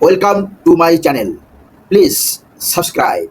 Welcome to my channel please subscribe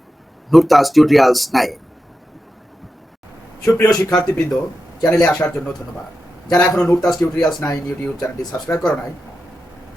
Nurtas tutorials nine সুপ্রিয় শিক্ষার্থীবৃন্দ চ্যানেলে আসার জন্য ধন্যবাদ। যারা এখনও নুরতাস টিউটোরিয়ালস নাইন ইউটিউব চ্যানেলটি সাবস্ক্রাইব করো নাই,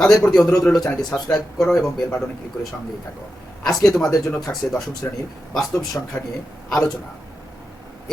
তাদের প্রতি অনুরোধ রইল চ্যানেলটি সাবস্ক্রাইব করো এবং বেল বাটনে ক্লিক করে সঙ্গেই থাকো। আজকে তোমাদের জন্য থাকছে দশম শ্রেণির বাস্তব সংখ্যা নিয়ে আলোচনা।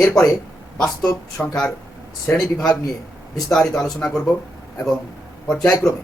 এরপরে বাস্তব সংখ্যার শ্রেণি বিভাগ নিয়ে বিস্তারিত আলোচনা করব এবং পর্যায়ক্রমে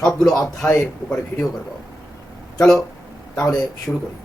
সবগুলো অধ্যায়ের উপরে ভিডিও করব। চলো তাহলে শুরু করি।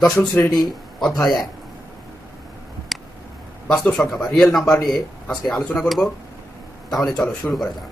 দশম শ্রেণি, অধ্যায় এক। বাস্তব সংখ্যা বা রিয়েল নাম্বার নিয়ে আজকে আলোচনা করব। তাহলে চলো শুরু করা যাক।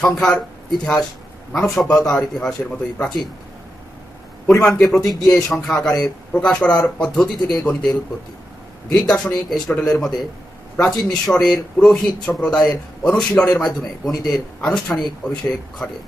সংখ্যার ইতিহাস মানব সভ্যতার ইতিহাসের মতোই প্রাচীন। পরিমাণকে প্রতীক দিয়ে সংখ্যা আকারে প্রকাশ করার পদ্ধতি থেকে গণিতের উৎপত্তি। গ্রিক দার্শনিক এরিস্টটলের মতে, প্রাচীন মিশরের পুরোহিত সম্প্রদায়ের অনুশীলনের মাধ্যমে গণিতের আনুষ্ঠানিক অভিষেক ঘটে।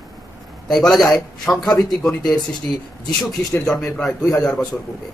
তাই বলা যায়, সংখ্যাভিত্তিক গণিতের সৃষ্টি যিশু খ্রিস্টের জন্মের প্রায় দুই হাজার বছর পূর্বে।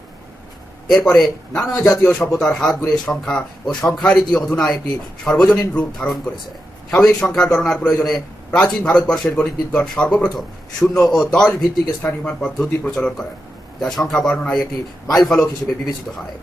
এরপরে নানা জাতীয় সভ্যতার হাত ঘুরে সংখ্যা ও সংখ্যারীতি অধুনা একটি সর্বজনীন রূপ ধারণ করেছে। স্বাভাবিক সংখ্যার গণনার প্রয়োজনে প্রাচীন ভারতবর্ষের গণিতবিদগণ সর্বপ্রথম শূন্য ও দশ ভিত্তিক স্থানীয়মান পদ্ধতি প্রচলন করেন, যা সংখ্যা বর্ণনায় একটি মাইলফলক হিসেবে বিবেচিত হয়।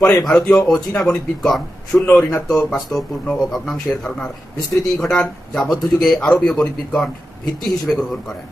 পরে ভারতীয় ও চীনা গণিতবিদগণ শূন্য ঋণাত্মক বাস্তব পূর্ণ ও ভগ্নাংশের ধারণার বিস্তৃতি ঘটান, যা মধ্যযুগে আরবীয় গণিতবিদগণ ভিত্তি হিসেবে গ্রহণ করেন।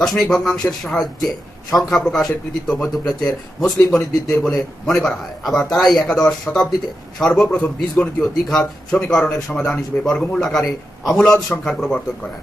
দশমিক ভগ্নাংশের সাহায্যে সংখ্যা প্রকাশের কৃতিত্ব মধ্যপ্রাচ্যের মুসলিম গণিতবিদদের বলে মনে করা হয়। আবার তারাই একাদশ শতাব্দীতে সর্বপ্রথম বীজগণিতীয় দ্বিঘাত সমীকরণের সমাধান হিসেবে বর্গমূল আকারে অমূলদ সংখ্যার প্রবর্তন করেন।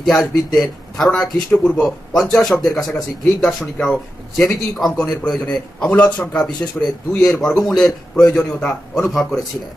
ইতিহাসবিদদের ধারণা খ্রিস্টপূর্ব পঞ্চাশ শব্দের কাছাকাছি গ্রিক দার্শনিকরাও জ্যামিতিক অঙ্কনের প্রয়োজনে অমূলদ সংখ্যা বিশেষ করে দুই এর বর্গমূলের প্রয়োজনীয়তা অনুভব করেছিলেন।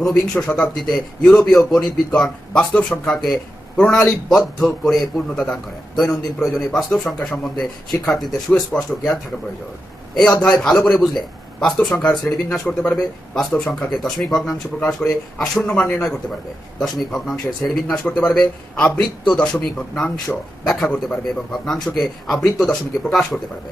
ঊনবিংশ শতাব্দীতে ইউরোপীয় গণিতবিদগণ বাস্তব সংখ্যাকে প্রণালীবদ্ধ করে পূর্ণতা দান করেন। দৈনন্দিন প্রয়োজনে বাস্তব সংখ্যা সম্বন্ধে শিক্ষার্থীদের সুস্পষ্ট জ্ঞান থাকা প্রয়োজন। এই অধ্যায় ভালো করে বুঝলে বাস্তব সংখ্যার শ্রেণীবিন্যাস করতে পারবে, বাস্তব সংখ্যাকে দশমিক ভগ্নাংশ প্রকাশ করে আসন্ন মান নির্ণয় করতে পারবে, দশমিক ভগ্নাংশের শ্রেণীবিন্যাস করতে পারবে, আবৃত্ত দশমিক ভগ্নাংশ ব্যাখ্যা করতে পারবে এবং ভগ্নাংশকে আবৃত্ত দশমিকে প্রকাশ করতে পারবে।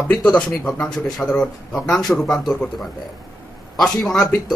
আবৃত্ত দশমিক ভগ্নাংশকে সাধারণ ভগ্নাংশ রূপান্তর করতে পারবে। অসীম অনাবৃত্ত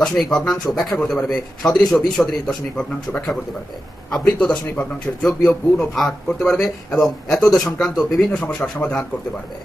দশমিক ভগ্নাংশ ব্যাখ্যা করতে পারবে, সদৃশ ও বিসদৃশ দশমিক ভগ্নাংশ ব্যাখ্যা করতে পারবে। আবৃত্ত দশমিক ভগ্নাংশের যোগ বিয়োগ গুণ ও ভাগ করতে পারবে এবং এতদ সংক্রান্ত বিভিন্ন সমস্যার সমাধান করতে পারবে।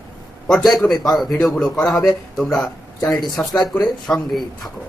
পর্যায়ক্রমে ভিডিওগুলো করা হবে, তোমরা চ্যানেলটি সাবস্ক্রাইব করে সঙ্গেই থাকো।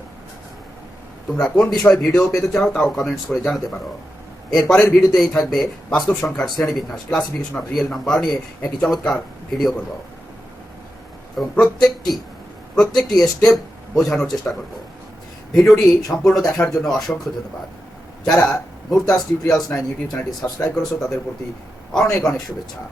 তোমরা কোন বিষয়ে ভিডিও পেতে চাও তাও কমেন্টস করে জানাতে পারো। এর পরের ভিডিওতেই থাকবে বাস্তব সংখ্যার শ্রেণীবিন্যাস ক্লাসিফিকেশন অফ রিয়েল নাম্বার নিয়ে একটি চমৎকার ভিডিও করব। এবং প্রত্যেকটি প্রত্যেকটি স্টেপ বোঝানোর চেষ্টা করব। ভিডিওটি সম্পূর্ণ দেখার জন্য অসংখ্য ধন্যবাদ। যারা নুরতাস টিউটোরিয়ালস নাইন ইউটিউব চ্যানেলটি সাবস্ক্রাইব করেছ, তাদের প্রতি অনেক অনেক শুভেচ্ছা।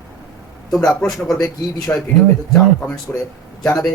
তোমরা প্রশ্ন করবে, কি বিষয়ে ভিডিও পেতে চাও কমেন্টস করে জানাবে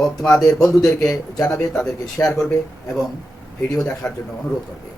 ও তোমাদের বন্ধুদেরকে জানাবে, তাদেরকে শেয়ার করবে এবং ভিডিও দেখার জন্য অনুরোধ করবে।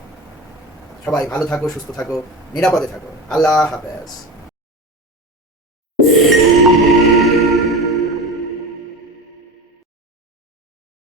সবাই ভালো থাকো, সুস্থ থাকো, নিরাপদে থাকো। আল্লাহ হাফেজ।